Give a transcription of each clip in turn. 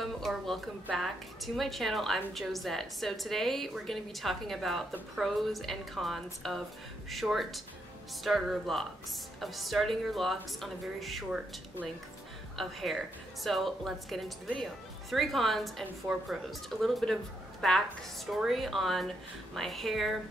welcome or welcome back to my channel. I'm Josette. So today we're going to be talking about the pros and cons of short starter locks, of starting your locks on a very short length of hair. So let's get into the video. Three cons and four pros. A little bit of backstory on my hair.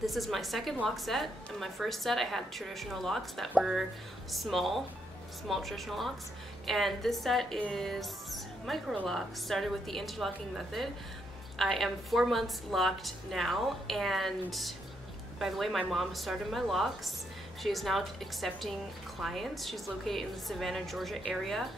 This is my second lock set. In my first set I had traditional locks that were small, small traditional locks. And this set is micro locks, started with the interlocking method. I am four months locked now and by the way, my mom started my locks. She is now accepting clients. She's located in the Savannah, Georgia area.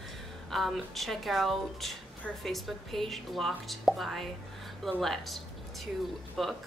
Um, check out her Facebook page, Locked by Lillette, to book.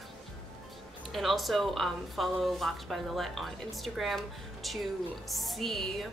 And also um, follow Locked by Lillette on Instagram to see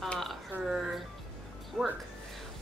uh, her work.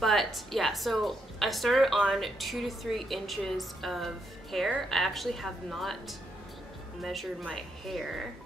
But yeah, so I started on two to three inches of hair. I actually have not measured my hair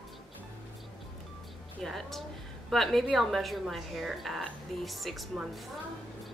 yet, but maybe I'll measure my hair at the six month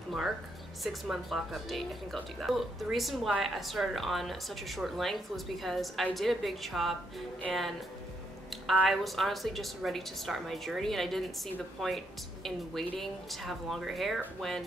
mark six month lock update. I think I'll do that. So the reason why I started on such a short length was because I did a big chop and I was honestly just ready to start my journey and I didn't see the point in waiting to have longer hair when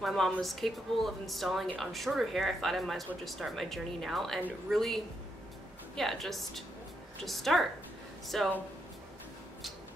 my mom was capable of installing it on shorter hair. I thought I might as well just start my journey now and really, yeah, just, just start. So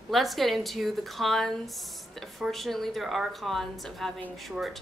let's get into the cons. Fortunately, there are cons of having short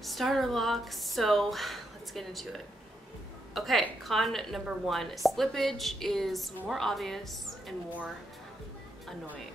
starter locks, so let's get into it. Okay, con number one, slippage is more obvious and more annoying.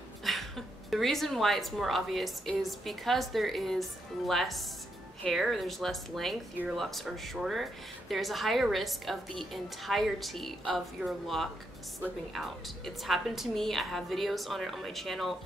the reason why it's more obvious is because there is less hair, there's less length, your locks are shorter, there's a higher risk of the entirety of your lock slipping out. It's happened to me, I have videos on it on my channel.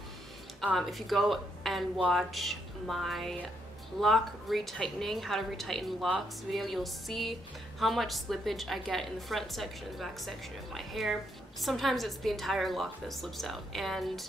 Um, if you go and watch my lock retightening, how to retighten locks video, you'll see how much slippage I get in the front section and the back section of my hair. Sometimes it's the entire lock that slips out and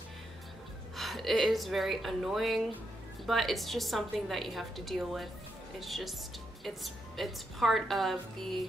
it is very annoying, but it's just something that you have to deal with. It's just, it's, it's part of the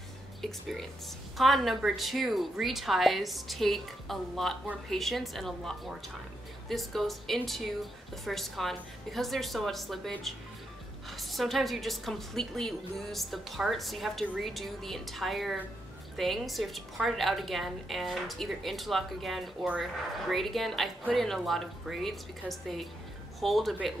experience. Con number two, reties take a lot more patience and a lot more time. This goes into the first con. Because there's so much slippage, sometimes you just completely lose the part so you have to redo the entire thing so you have to part it out again and either interlock again or braid again. I've put in a lot of braids because they hold a bit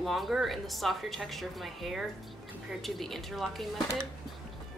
longer in the softer texture of my hair compared to the interlocking method.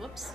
Whoops.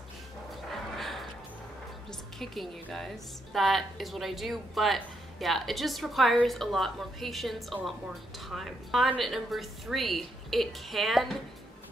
I'm just kicking you guys. That is what I do but yeah, it just requires a lot more patience, a lot more time. On number three, it can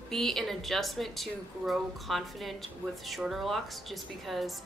be an adjustment to grow confident with shorter locks just because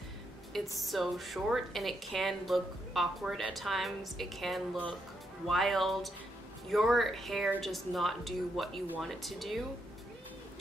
it's so short and it can look awkward at times. It can look wild. Your hair just not do what you want it to do.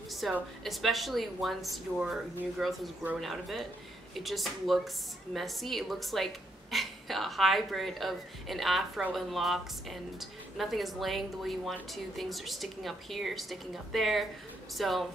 So especially once your new growth has grown out of it, it just looks messy. It looks like a hybrid of an afro and locks and nothing is laying the way you want it to. Things are sticking up here, sticking up there. So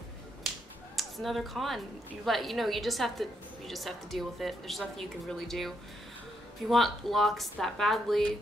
it's another con, but you know, you just have to, you just have to deal with it. There's nothing you can really do. If you want locks that badly,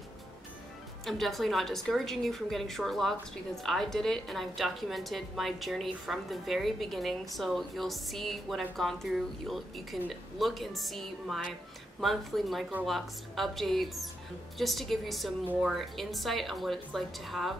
I'm definitely not discouraging you from getting short locks because I did it and I've documented my journey from the very beginning so you'll see what I've gone through. You'll you can look and see my monthly micro locks updates just to give you some more insight on what it's like to have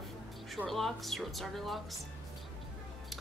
short locks, short starter locks.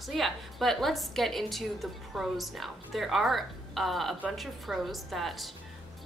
So yeah, but let's get into the pros now. There are uh, a bunch of pros that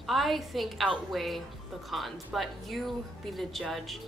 I think outweigh the cons, but you be the judge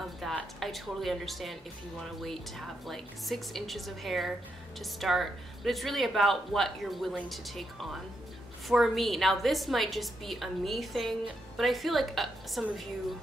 of that. I totally understand if you want to wait to have like six inches of hair to start, but it's really about what you're willing to take on. For me, now this might just be a me thing, but I feel like uh, some of you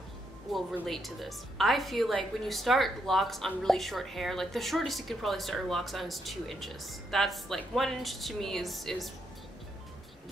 will relate to this. I feel like when you start locks on really short hair, like the shortest you could probably start your locks on is two inches. That's like one inch to me is, is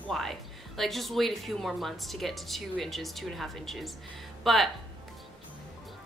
why. Like just wait a few more months to get to two inches, two and a half inches. But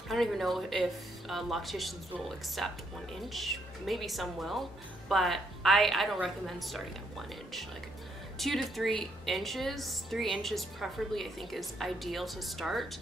I don't even know if uh, locticians will accept one inch. Maybe some will, but I, I don't recommend starting at one inch. Like two to three inches, three inches preferably I think is ideal to start.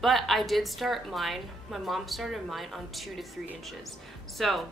But I did start mine, my mom started mine on two to three inches. So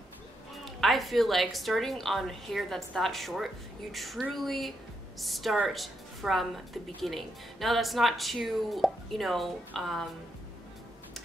I feel like starting on hair that's that short, you truly start from the beginning. Now that's not to, you know, um,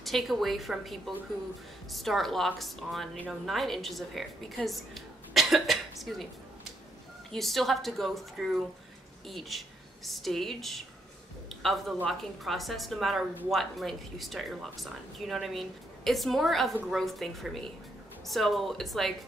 take away from people who start locks on, you know, nine inches of hair because, excuse me, you still have to go through each stage of the locking process no matter what length you start your locks on. Do you know what I mean? It's more of a growth thing for me. So it's like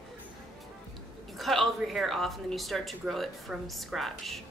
you cut all of your hair off and then you start to grow it from scratch.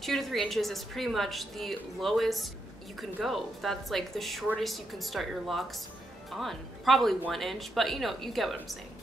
Two to three inches is pretty much the lowest you can go. That's like the shortest you can start your locks on. Probably one inch, but you know, you get what I'm saying.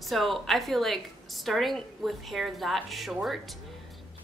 So I feel like starting with hair that short,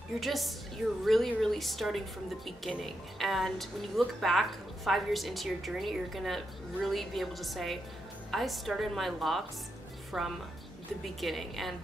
you're just, you're really, really starting from the beginning. And when you look back five years into your journey, you're gonna really be able to say, I started my locks from the beginning. And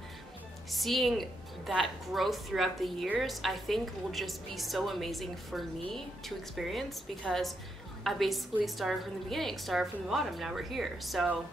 seeing that growth throughout the years, I think will just be so amazing for me to experience because I basically started from the beginning, started from the bottom, now we're here. So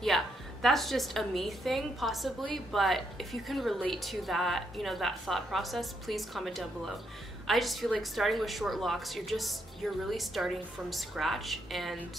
yeah, that's just a me thing possibly, but if you can relate to that, you know, that thought process, please comment down below. I just feel like starting with short locks, you're just, you're really starting from scratch and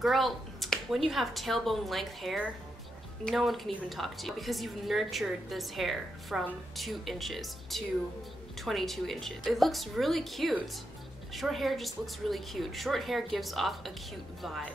girl, when you have tailbone length hair, no one can even talk to you because you've nurtured this hair from two inches to 22 inches. It looks really cute. Short hair just looks really cute. Short hair gives off a cute vibe.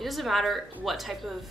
It doesn't matter what type of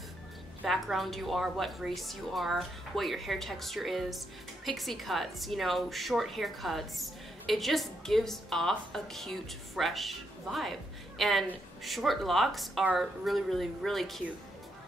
background you are, what race you are, what your hair texture is, pixie cuts, you know, short haircuts. It just gives off a cute, fresh vibe. And short locks are really, really, really cute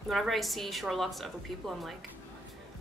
whenever I see short locks of other people, I'm like,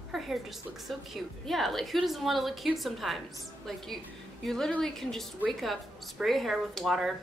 her hair just looks so cute. Yeah, like who doesn't want to look cute sometimes? Like you, you literally can just wake up, spray your hair with water,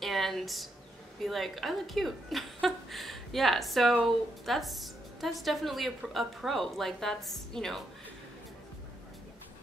and be like, I look cute. yeah, so that's that's definitely a, a pro. Like that's you know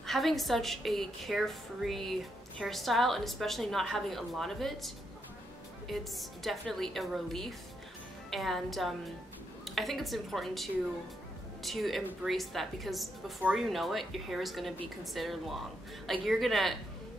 having such a carefree hairstyle and especially not having a lot of it, it's definitely a relief. And um, I think it's important to to embrace that because before you know it, your hair is gonna be considered long. Like you're gonna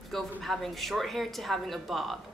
go from having short hair to having a bob,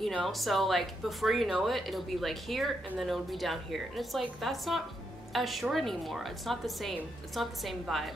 you know? So like before you know it, it'll be like here and then it'll be down here. And it's like, that's not as short anymore. It's not the same. It's not the same vibe.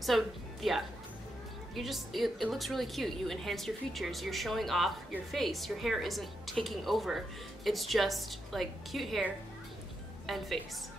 So yeah, you just, it, it looks really cute. You enhance your features. You're showing off your face. Your hair isn't taking over. It's just like cute hair and face.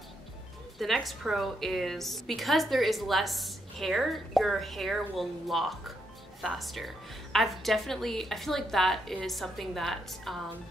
The next pro is because there is less hair, your hair will lock faster. I've definitely, I feel like that is something that um,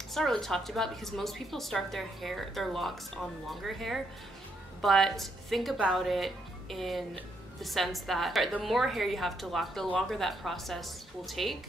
it's not really talked about because most people start their hair, their locks on longer hair, but think about it in the sense that the more hair you have to lock, the longer that process will take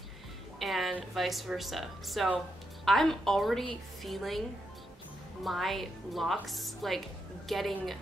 and vice versa. So I'm already feeling my locks like getting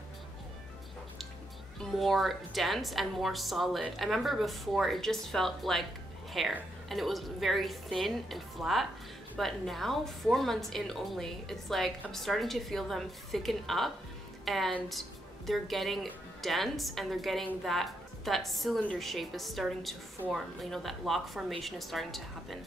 more dense and more solid. I remember before it just felt like hair and it was very thin and flat but now four months in only it's like I'm starting to feel them thicken up and they're getting dense and they're getting that that cylinder shape is starting to form you know that lock formation is starting to happen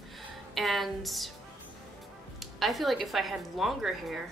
and I feel like if I had longer hair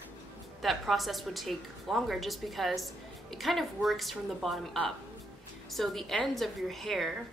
that process would take longer just because it kind of works from the bottom up. So the ends of your hair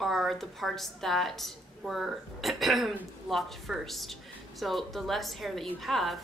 are the parts that were locked first. So the less hair that you have,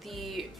the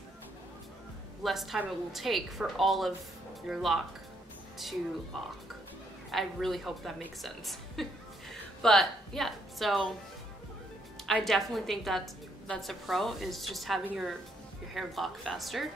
less time it will take for all of your lock to lock. I really hope that makes sense. but yeah, so I definitely think that that's a pro is just having your, your hair lock faster.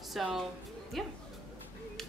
So yeah.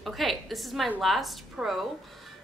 Okay, this is my last pro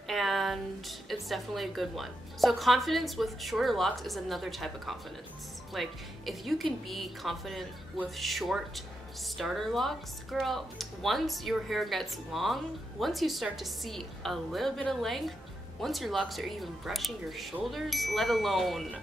and it's definitely a good one. So confidence with shorter locks is another type of confidence. Like if you can be confident with short, starter locks, girl, once your hair gets long, once you start to see a little bit of length, once your locks are even brushing your shoulders, let alone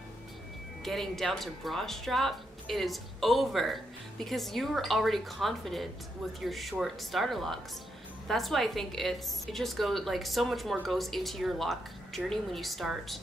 getting down to bra strap, it is over because you were already confident with your short starter locks. That's why I think it's, it just goes, like so much more goes into your lock journey when you start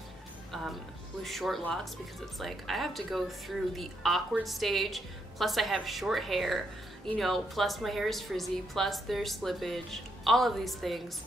um, with short locks because it's like, I have to go through the awkward stage, plus I have short hair, you know, plus my hair is frizzy, plus there's slippage, all of these things.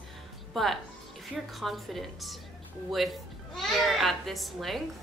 But if you're confident with hair at this length,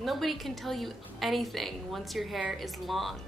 nobody can tell you anything once your hair is long.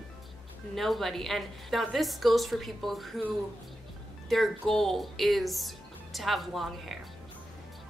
Nobody. And now this goes for people who their goal is to have long hair.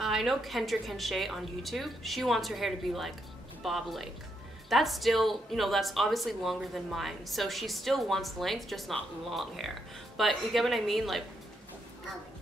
Uh, I know Kendra Kenshay on YouTube, she wants her hair to be like bob length. That's still, you know, that's obviously longer than mine. So she still wants length, just not long hair. But you get what I mean? Like,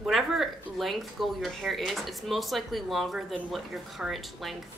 whatever length goal your hair is, it's most likely longer than what your current length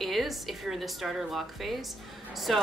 is if you're in the starter lock phase. So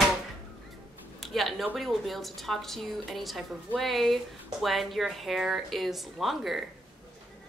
yeah, nobody will be able to talk to you any type of way when your hair is longer.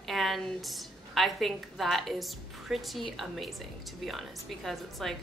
And I think that is pretty amazing to be honest because it's like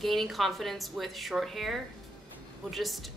gaining confidence with short hair will just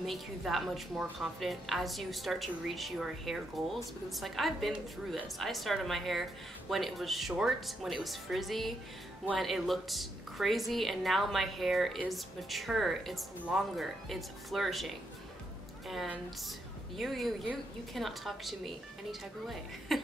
make you that much more confident as you start to reach your hair goals because it's like I've been through this. I started my hair when it was short, when it was frizzy, when it looked crazy and now my hair is mature, it's longer, it's flourishing. And you, you, you, you cannot talk to me any type of way.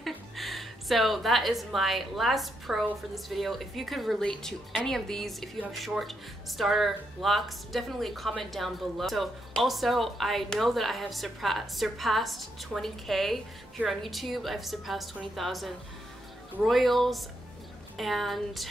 so that is my last pro for this video. If you could relate to any of these, if you have short starter locks, definitely comment down below. So also, I know that I have surpassed, surpassed 20k here on YouTube. I've surpassed 20,000 royals and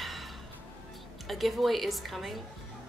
a giveaway is coming.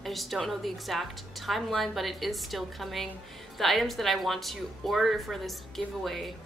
I just don't know the exact timeline, but it is still coming. The items that I want to order for this giveaway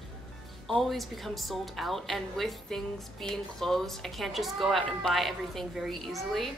always become sold out, and with things being closed, I can't just go out and buy everything very easily.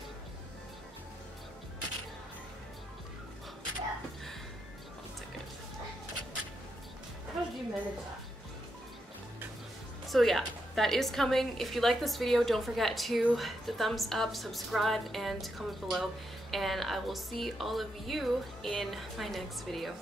So yeah, that is coming. If you like this video, don't forget to the thumbs up, subscribe, and comment below. And I will see all of you in my next video.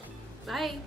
Bye!